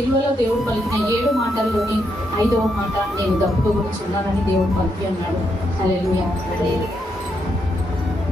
సిల్వలో దేవుడు పలికిన ఏడు మాటల్లోని ఐదవ మాట నేను దప్పుతో గురించి ఉన్నానని దేవుడు పలికి అన్నాడు. హల్లెలూయా.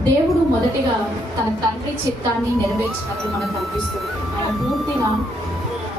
దేవుడు మొదటిగా తన తండ్రి చిత్తాన్ని నెరవేర్చినట్లు మనకు కనిపిస్తుంది ఆయన పూర్తిగా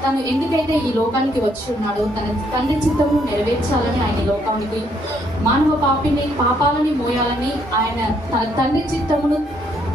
తను ఎందుకైతే ఈ లోకానికి వచ్చి ఉన్నాడో తన తండ్రి చిత్తము నెరవేర్చాలని ఆయన లోకానికి మానవ పాపిని పాపాలని మోయాలని ఆయన తన తండ్రి చిత్తమును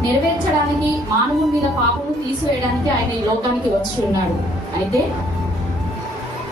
నెరవేర్చడానికి మానవుని మీద పాపము తీసివేయడానికి ఆయన ఈ లోకానికి వచ్చి ఉన్నాడు. అయితే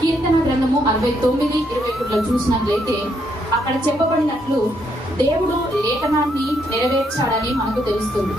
కీర్తన గ్రంథము అరవై తొమ్మిది ఇరవై ఒకటిలో చూసినట్లయితే అక్కడ చెప్పబడినట్లు దేవుడు లేఖనాన్ని నెరవేర్చాడని మనకు తెలుస్తుంది.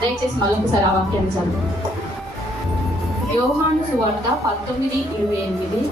దయచేసి మరొకసారి ఆ వాక్యాన్ని చదువు యోహాను సువార్త పంతొమ్మిది ఇరవై ఎనిమిది.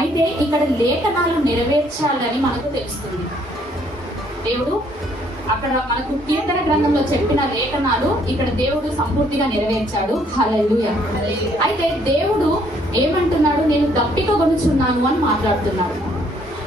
అయితే ఇక్కడ లేఖనాలు నెరవేర్చాలని మనకు తెలుస్తుంది. దేవుడు అక్కడ మనకు కీర్తన గ్రంథంలో చెప్పిన లేఖనాలు ఇక్కడ దేవుడు సంపూర్తిగా నెరవేర్చాడు. హల్లెలూయా. అయితే దేవుడు ఏమంటున్నాడు? నేను దప్పిక కొనుచున్నాను అని మాట్లాడుతున్నాడు.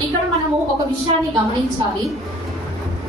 ఇక్కడ మనము ఒక విషయాన్ని గమనించాలి.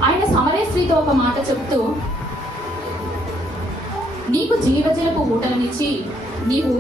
ఆయన సమరేశ్రీతో ఒక మాట చెప్తూ నీకు జీవజలపు ఊటలనిచ్చి నీవు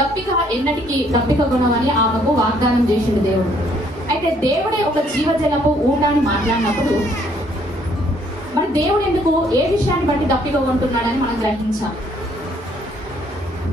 దప్పిక ఎన్నటికి దప్పిక గుణమని ఆమెకు వాగ్దానం చేసిండు దేవుడు. అయితే దేవుడే ఒక జీవజలపు ఊటాన్ని మాట్లాడినప్పుడు మరి దేవుడు ఎందుకు ఏ విషయాన్ని బట్టి దప్పిక కొంటున్నాడని మనం గ్రహించాం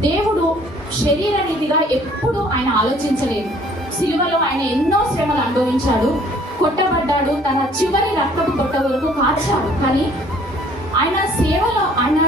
దేవుడు శరీర రీతిగా ఎప్పుడూ ఆయన ఆలోచించలేదు. సిలువలో ఆయన ఎన్నో శ్రమలు అనుభవించాడు. కొట్టబడ్డాడు. తన చివరి రక్తపు కొట్ట వరకు కాచాడు. కానీ ఆయన సేవలో ఆయన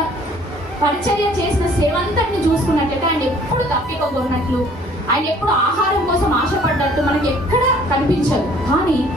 పరిచర్య చేసిన సేవ అంతటిని చూసుకున్నట్లయితే ఆయన ఎప్పుడు తప్పిపోగొన్నట్లు ఆయన ఎప్పుడు ఆహారం కోసం ఆశపడ్డట్టు మనకి ఎక్కడ కనిపించదు. కానీ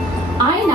ఆయన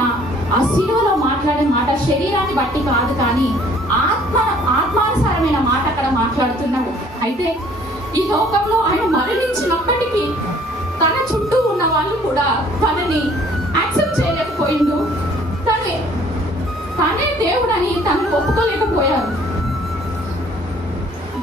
ఆ సిలువలో మాట్లాడే మాట శరీరాన్ని బట్టి కాదు కానీ ఆత్మ ఆత్మానుసారమైన మాట అక్కడ మాట్లాడుతున్నాడు. అయితే ఈ లోకంలో ఆయన మరణించినప్పటికీ తన చుట్టూ ఉన్న వాళ్ళు కూడా తనని యాక్సెప్ట్ చేయలేకపోయిండు. తనే తనే దేవుడని తనను ఒప్పుకోలేకపోయారు.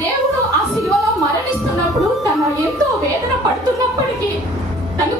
దేవుడు ఆ శిలువలో మరణిస్తున్నప్పుడు తన ఎంతో వేదన పడుతున్నప్పటికీ తను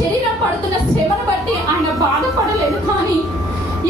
శరీరం పడుతున్న శ్రమను బట్టి ఆయన బాధపడలేదు కానీ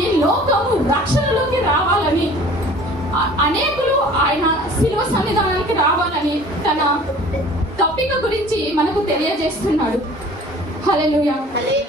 ఈ లోకము రక్షణలోకి రావాలని అనేకులు ఆయన శిలువ సన్నిధానానికి రావాలని తన తప్పిక గురించి మనకు తెలియజేస్తున్నాడు. హల్లెలూయా.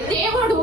దేవుడు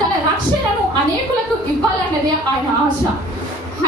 తన రక్షణను అనేకులకు ఇవ్వాలన్నదే ఆయన ఆశ.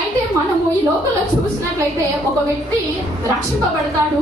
అయితే మనము ఈ లోకంలో చూసినట్లయితే ఒక వ్యక్తి రక్షింపబడతాడు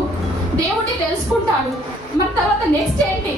దేవుడిని తెలుసుకుంటాడు. మరి తర్వాత నెక్స్ట్ ఏంటి?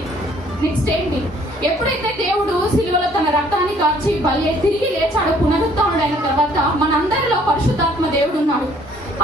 నెక్స్ట్ ఏంటి ఎప్పుడైతే దేవుడు సిలువలో తన రక్తాన్ని కార్చి బలి తిరిగి లేచాడు పునరుత్డైన తర్వాత మనందరిలో పరిశుద్ధాత్మ దేవుడు ఉన్నాడు.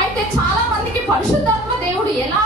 అయితే చాలా మందికి పరిశుద్ధాత్మ దేవుడు ఎలా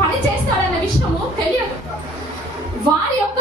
పని చేస్తాడనే విషయము తెలియదు. వారి యొక్క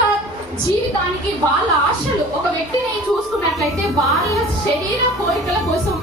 జీవితానికి వాళ్ళ ఆశలు ఒక వ్యక్తిని చూసుకున్నట్లయితే వాళ్ళ శరీర కోరికల కోసం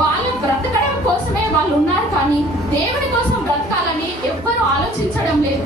వాళ్ళు బ్రతకడం కోసమే వాళ్ళు ఉన్నారు కానీ దేవుడి కోసం బ్రతకాలని ఎవ్వరూ ఆలోచించడం లేదు.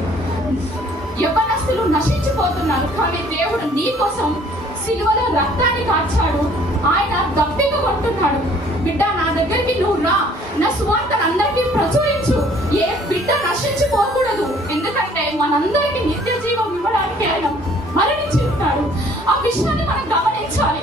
ఆస్తులు నశించిపోతున్నారు. కానీ దేవుడు నీ కోసం సిలువలో రక్తాన్ని కార్చాడు. ఆయన దప్పిక కొట్టున్నాడు బిడ్డ నా దగ్గరికి నువ్వు రా. నా సువార్తను అందరికీ ప్రచురించు. ఏ బిడ్డ నశించిపోకూడదు. ఎందుకంటే మనందరికీ నిత్య జీవం ఇవ్వడానికి ఆయన మరణించి ఉంటాడు ఆ విషయాన్ని మనం గమనించాలి.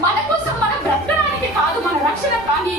మన కోసం మనం బ్రతకడానికి కాదు మన రక్షణ కానీ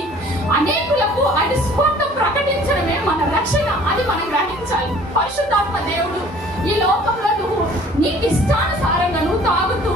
అనేకులకు ఆయన స్వార్థ ప్రకటించడమే మన రక్షణ. అది మనం గ్రహించాలి. పరిశుద్ధాత్మ దేవుడు ఈ లోకంలో నువ్వు నీకు ఇష్టానుసారంగా నువ్వు తాగుతూ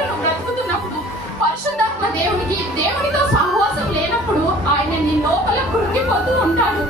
నువ్వు బ్రతుకుతున్నప్పుడు పరిశుద్ధాత్మ దేవునికి దేవునితో సహవాసం లేనప్పుడు ఆయన నీ లోపల కృంగిపోతూ ఉంటాడు.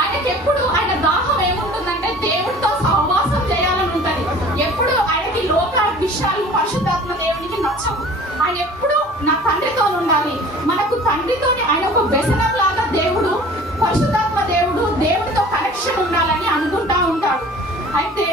ఆయనకి ఎప్పుడు ఆయన దాహం ఏముంటుందంటే దేవుడితో సహవాసం చేయాలని ఉంటుంది. ఎప్పుడు ఆయనకి లోక విషయాలు పరిశుద్ధాత్మ దేవునికి నచ్చవు. ఆయన ఎప్పుడు నా తండ్రితో ఉండాలి. మనకు తండ్రితోని ఆయన ఒక వ్యసనం లాగా దేవుడు పరిశుద్ధాత్మ దేవుడు దేవుడితో కనెక్షన్ ఉండాలని అనుకుంటా ఉంటాడు. అయితే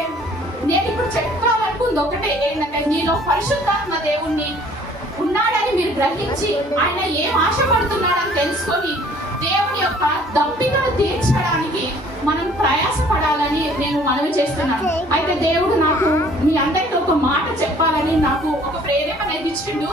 నేను ఇప్పుడు చెప్పుకోవాలనుకుంది ఒకటే ఏంటంటే నీలో పరిశుద్ధాత్మ దేవుణ్ణి ఉన్నాడని మీరు గ్రహించి ఆయన ఏం ఆశపడుతున్నాడని తెలుసుకొని దేవుని యొక్క దప్పికను తీర్చడానికి మనం ప్రయాసపడాలని నేను మనవి చేస్తున్నాను. అయితే దేవుడు నాకు మీ అందరికీ ఒక మాట చెప్పాలని నాకు ఒక ప్రేరేపణ ఇచ్చిండు.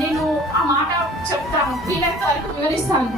నేను ఆ మాట చెప్తాను వీలైనంత వరకు వివరిస్తాను.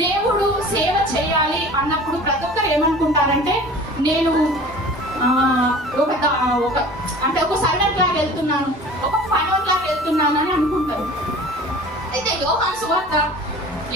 దేవుడు సేవ చేయాలి అన్నప్పుడు ప్రతి ఒక్కరు ఏమనుకుంటారంటే నేను ఒక ఒక అంటే ఒక సర్వెంట్ లాగా వెళ్తున్నాను. ఒక పనోన్ లాగా వెళ్తున్నాను వెళ్తున్నానని అనుకుంటారు. అయితే యోహాన్ సువార్త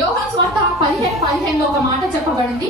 యోహాన్ సువార్త పదిహేను పదిహేనులో ఒక మాట చెప్పబడింది.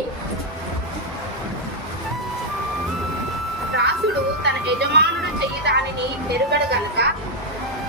దాసుడు తన యజమానుడు చెయ్యి దానిని ఎరుగడు గనక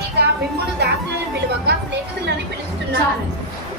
ఇక మిమ్మును దాసులను పిలువక స్నేహితులని పిలుస్తున్నాను చాలు.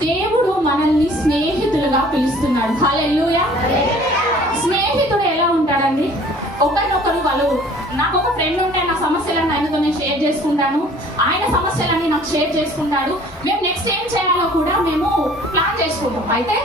దేవుడు మనల్ని స్నేహితులుగా పిలుస్తున్నాడు. స్నేహితుడు ఎలా ఉంటాడండి? ఒకరినొకరు వాళ్ళు నాకు ఒక ఫ్రెండ్ ఉంటే నా సమస్యలను ఆయనతో నేను షేర్ చేసుకుంటాను. ఆయన సమస్యలన్నీ నాకు షేర్ చేసుకుంటాడు. మేము నెక్స్ట్ ఏం చేయాలో కూడా మేము ప్లాన్ చేసుకుంటాం. అయితే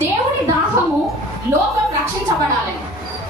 దేవుడి దాహము లోకం రక్షించబడాలి.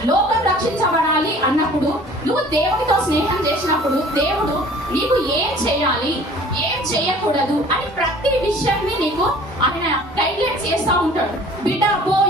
లోకం రక్షించబడాలి అన్నప్పుడు నువ్వు దేవుడితో స్నేహం చేసినప్పుడు దేవుడు నీకు ఏం చేయాలి ఏం చేయకూడదు అని ప్రతి విషయాన్ని నీకు ఆయన గైడ్లైన్స్ చేస్తూ ఉంటాడు. బిడ్డ పో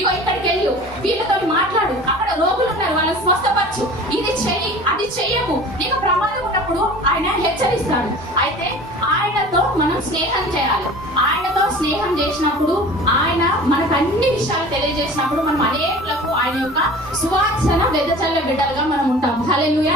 ఇగో ఇక్కడికి వెళ్ళు. వీళ్ళతో మాట్లాడు. అక్కడ రోగులు ఉన్నారు. వాళ్ళని స్వస్థపరచు. ఇది చెయ్యి. అది చెయ్యకు. నీకు ప్రమాదం ఉన్నప్పుడు ఆయన హెచ్చరిస్తాడు. అయితే ఆయనతో మనం స్నేహం చేయాలి. ఆయనతో స్నేహం చేసినప్పుడు ఆయన మనకు అన్ని విషయాలు తెలియజేసినప్పుడు మనం అనేకులకు ఆయన యొక్క సువాసన వెదచల్ల బిడ్డలుగా మనం ఉంటాం. హల్లెలూయా.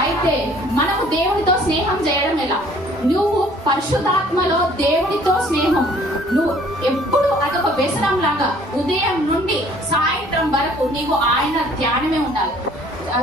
అయితే మనము దేవుడితో స్నేహం చేయడం ఎలా? నువ్వు పరిశుధాత్మలో దేవుడితో స్నేహం. నువ్వు ఎప్పుడు అదొక వ్యసనం లాగా ఉదయం నుండి సాయంత్రం వరకు నీకు ఆయన ధ్యానమే ఉండాలి.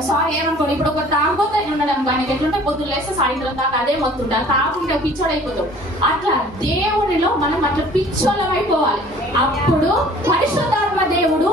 సారీ ఏమనుకోండి ఇప్పుడు ఒక తాగుబోతు ఉండడం కానీ ఎట్లుంటే పొద్దున్న లేస్తే సాయంత్రం దాకా అదే మొత్తుంటా తాగుంటే పిచ్చోడైపోతాం అట్లా దేవునిలో మనం అట్లా పిచ్చోళం అయిపోవాలి. అప్పుడు పరిశుద్ధాత్మ దేవుడు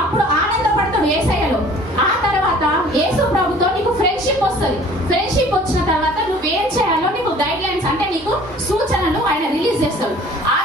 అప్పుడు ఆనందపడతాడు ఏసయ్యలో. ఆ తర్వాత యేసు ప్రభుతో నీకు ఫ్రెండ్షిప్ వస్తుంది. ఫ్రెండ్షిప్ వచ్చిన తర్వాత నువ్వు ఏం చేయాలో నీకు గైడ్ లైన్స్ అంటే నీకు సూచనలు ఆయన రిలీజ్ చేస్తాడు. ఆ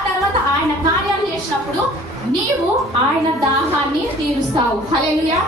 కార్యాలు నీవు ఆయన దాహాన్ని తీరుస్తావు. హల్లెలూయా.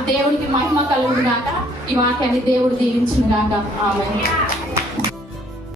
దేవుడికి మహిమ కలుగును ఈ వాక్యాన్ని దేవుడు దీవించునుగాక. ఆమె